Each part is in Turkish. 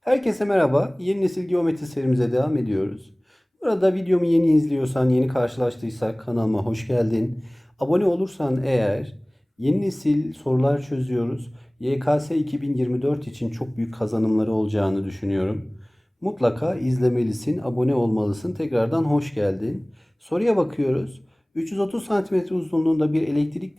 Herkese merhaba. Yeni nesil geometri serimize devam ediyoruz. Burada videomu yeni izliyorsan, yeni karşılaştıysak kanalıma hoş geldin. Abone olursan eğer yeni nesil sorular çözüyoruz. YKS 2024 için çok büyük kazanımları olacağını düşünüyorum. Mutlaka izlemelisin, abone olmalısın. Tekrardan hoş geldin. Soruya bakıyoruz. 330 cm uzunluğunda bir elektrik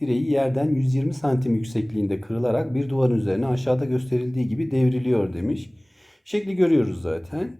direği yerden 120 cm yüksekliğinde kırılarak bir duvarın üzerine aşağıda gösterildiği gibi devriliyor demiş. Şekli görüyoruz zaten.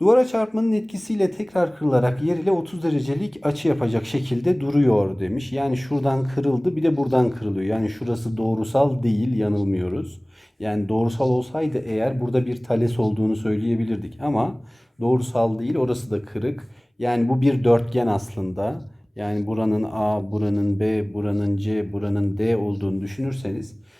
Duvara çarpmanın etkisiyle tekrar kırılarak yer ile 30 derecelik açı yapacak şekilde duruyor demiş. Yani şuradan kırıldı bir de buradan kırılıyor. Yani şurası doğrusal değil yanılmıyoruz. Yani doğrusal olsaydı eğer burada bir tales olduğunu söyleyebilirdik. Ama doğrusal değil orası da kırık. Yani bu bir dörtgen aslında. Yani buranın A, buranın B, buranın C, buranın D olduğunu düşünürseniz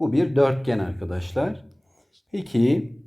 bu bir dörtgen arkadaşlar. Peki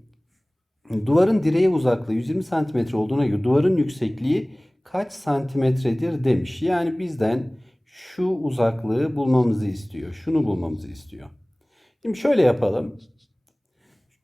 duvarın direğe uzaklığı 120 cm olduğuna göre duvarın yüksekliği kaç santimetredir demiş. Yani bizden şu uzaklığı bulmamızı istiyor. Şunu bulmamızı istiyor. Şimdi şöyle yapalım.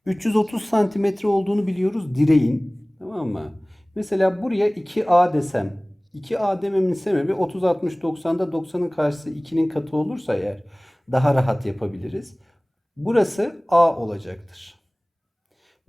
330 santimetre olduğunu biliyoruz direğin. Tamam mı? Mesela buraya 2A desem. 2A dememin sebebi 30 60 90'da 90'ın karşısı 2'nin katı olursa eğer daha rahat yapabiliriz. Burası A olacaktır.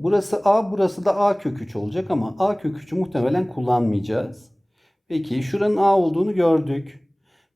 Burası A, burası da A kök 3 olacak ama A kök 3'ü muhtemelen kullanmayacağız. Peki şuranın A olduğunu gördük.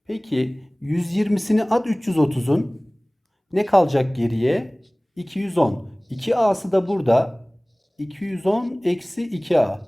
Peki 120'sini at 330'un ne kalacak geriye? 210. 2A'sı da burada. 210 eksi 2A.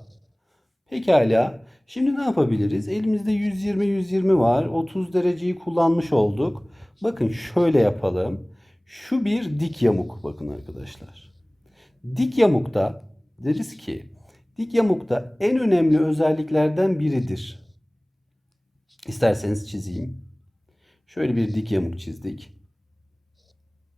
Pekala. Şimdi ne yapabiliriz? Elimizde 120 120 var. 30 dereceyi kullanmış olduk. Bakın şöyle yapalım. Şu bir dik yamuk bakın arkadaşlar. Dik yamukta deriz ki dik yamukta en önemli özelliklerden biridir. İsterseniz çizeyim. Şöyle bir dik yamuk çizdik.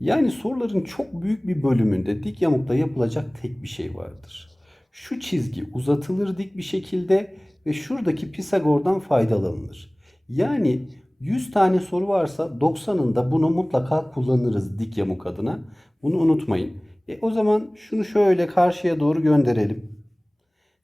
Yani soruların çok büyük bir bölümünde dik yamukta yapılacak tek bir şey vardır. Şu çizgi uzatılır dik bir şekilde ve şuradaki Pisagor'dan faydalanılır. Yani 100 tane soru varsa 90'ında bunu mutlaka kullanırız dik yamuk adına. Bunu unutmayın. E o zaman şunu şöyle karşıya doğru gönderelim.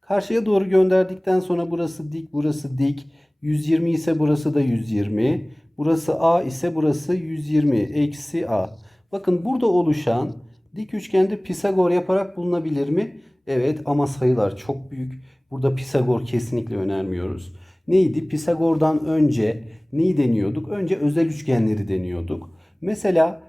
Karşıya doğru gönderdikten sonra burası dik, burası dik. 120 ise burası da 120. Burası A ise burası 120. Eksi A. Bakın burada oluşan dik üçgende Pisagor yaparak bulunabilir mi? Evet ama sayılar çok büyük. Burada Pisagor kesinlikle önermiyoruz. Neydi? Pisagor'dan önce neyi deniyorduk? Önce özel üçgenleri deniyorduk. Mesela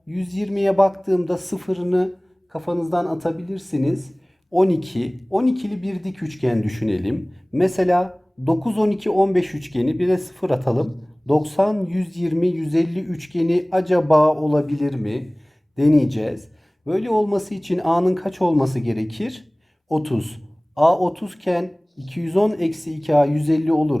120'ye baktığımda sıfırını kafanızdan atabilirsiniz. 12, 12'li bir dik üçgen düşünelim. Mesela 9, 12, 15 üçgeni bir de sıfır atalım. 90, 120, 150 üçgeni acaba olabilir mi? Deneyeceğiz. Böyle olması için A'nın kaç olması gerekir? 30. A 30 iken 210 eksi 2A 150 olur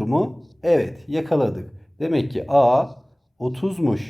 mu? Evet yakaladık. Demek ki A 30'muş.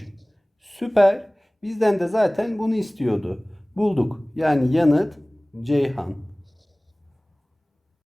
Süper. Bizden de zaten bunu istiyordu. Bulduk. Yani yanıt Ceyhan.